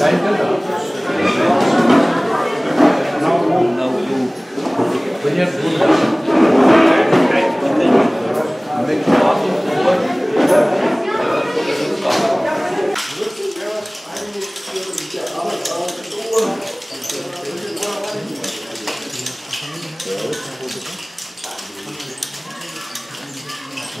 Está encantado. Não, não. Não, eu. Banheiro de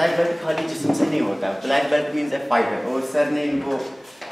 black belt خالی جسم سے نہیں ہوتا black belt means a fighter اور سر نے ان کو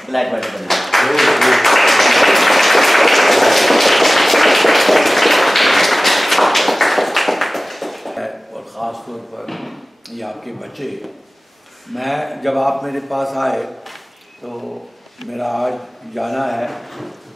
بلیک بیلٹ بنایا اور خاص طور پر یہ آپ کے بچے میں جب آپ میرے پاس آئے تو میرا آج جانا ہے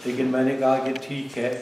لیکن میں نے کہا کہ ٹھیک ہے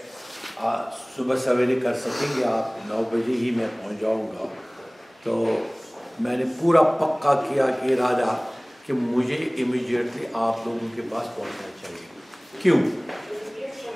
صبح سویرے کر سکیں گے آپ نو بجے ہی میں پہنچ جاؤں گا تو میں نے پورا پکا کیا کہ ارادہ کہ مجھے امیجیٹلی آپ لوگوں کے پاس پہنچنا چاہیے۔ کیوں؟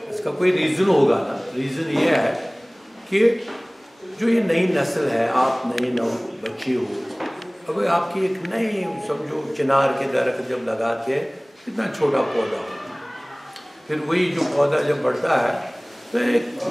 اس کا کوئی ریزن ہوگا نا؟ ریزن یہ ہے کہ جو یہ نئی نسل ہے، آپ نئے نو بچے ہو اگر آپ کی ایک نئے سمجھو، چنار کے درخت جب لگاتے ہیں کتنا چھوٹا پودا ہو، پھر وہی جو پودا جب بڑھتا ہے تو ایک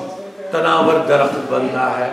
تناور درخت بنتا ہے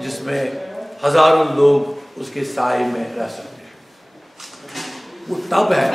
جس میں ہزاروں لوگ اس کے سائے میں رہ سکتے ہیں۔ وہ تب ہے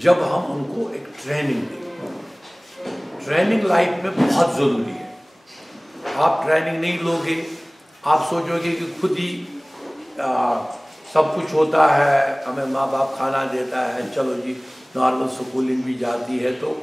جب ہم ان کو ایک ٹریننگ دیں۔ ٹریننگ لائف میں بہت ضروری ہے۔ آپ ٹریننگ نہیں لوگے، آپ سوچو گے کہ خود ہی سب کچھ ہوتا ہے، ہمیں ماں باپ کھانا دیتا ہے، چلو جی نارمل سکولنگ بھی جاتی ہے تو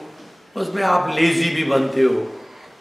اس میں آپ لیزی بھی بنتے ہو۔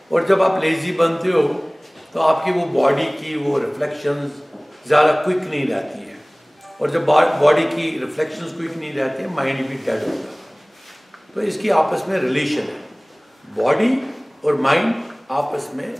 اور جب آپ لیزی بنتے ہو تو آپ کی وہ باڈی کی وہ ریفلیکشنز زیادہ کوئک نہیں رہتی ہیں۔ اور جب باڈی کی ریفلیکشنز کوئک نہیں رہتے ہیں مائنڈ بھی ڈیڈ ہوتا تو اس کی آپس میں ریلیشن ہے۔ باڈی اور مائنڈ آپس میں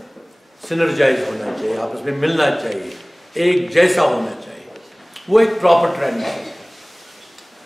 سنرجائز ہونا چاہیے، آپس میں ملنا چاہیے، ایک جیسا ہونا چاہیے۔ وہ ایک پراپر ٹرینڈ ہے۔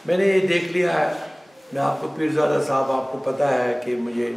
میں نے یہ دیکھ لیا ہے۔ میں آپ کو پیرزادہ صاحب، آپ کو پتا ہے کہ مجھے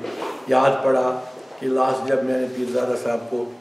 یاد پڑا کہ لاسٹ جب میں نے پیرزادہ صاحب کو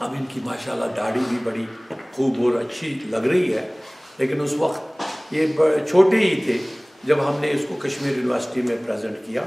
اب ان کی ماشاءاللہ داڑھی بھی بڑی خوب اور اچھی لگ رہی ہے، لیکن اس وقت یہ چھوٹے ہی تھے جب ہم نے اس کو کشمیر یونیورسٹی میں پریزنٹ کیا،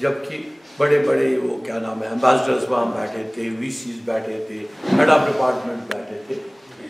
جبکہ بڑے بڑے وہ کیا نام ہے امبیسڈرز وہاں بیٹھے تھے وی سیز بیٹھے تھے ہیڈ آف ڈپارٹمنٹ بیٹھے تھے۔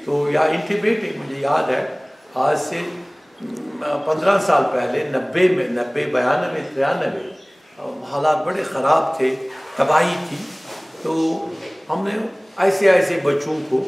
تو یا انٹیبیٹ مجھے یاد ہے، آج سے پندرہ سال پہلے، نبے میں، نبے، بیانوے، ترانوے، حالات بڑے خراب تھے، تباہی تھی۔ تو ہم نے ایسے ایسے بچوں کو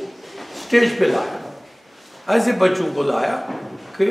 سٹیج پہ لایا ایسے بچوں کو لایا کہ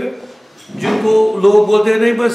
جن کو لوگ بولتے نہیں بس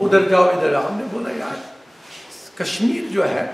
ادھر جاؤ، ادھر ہم نے بولا، یار، کشمیر جو ہے،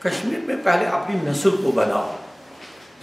کشمیر میں پہلے اپنی نسل کو بناؤ۔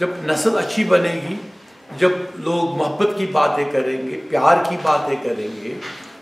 جب نسل اچھی بنے گی، جب لوگ محبت کی باتیں کریں گے، پیار کی باتیں کریں گے،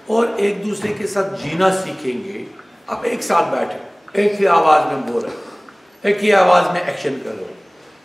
اور ایک دوسرے کے ساتھ جینا سیکھیں گے، اب ایک ساتھ بیٹھے، ایک ہی آواز میں بول رہے ایک ہی آواز میں ایکشن کرو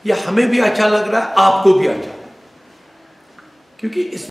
یہ ہمیں بھی اچھا لگ رہا ہے، آپ کو بھی اچھا۔ کیونکہ اس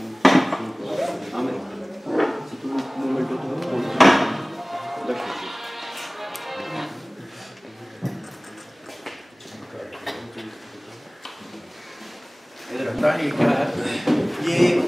یہ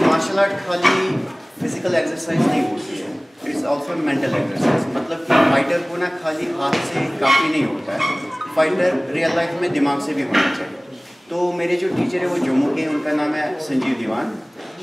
مارشل آرٹ خالی فزیکل ایکسرسائز نہیں ہوتی ہے آلسو مینٹل ایکسرسائز مطلب کہ فائٹر کو نا خالی ہاتھ سے کافی نہیں ہوتا ہے فائٹر ریئل لائف میں دماغ سے بھی ہونا چاہیے تو میرے جو ٹیچر ہیں وہ جموں کے ہیں ان کا نام ہے سنجیو دیوان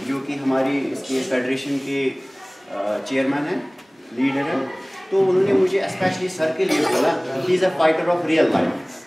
جو کہ ہماری اس کے فیڈریشن کے چیئرمین ہیں لیڈر ہیں تو انہوں نے مجھے اسپیشلی سر کے لیے بولا he is a fighter of real life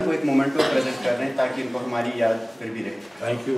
وہ ایک مومنٹ کو پریزنٹ کر رہے ہیں تاکہ ان کو ہماری یاد پھر بھی رہے تھینک یو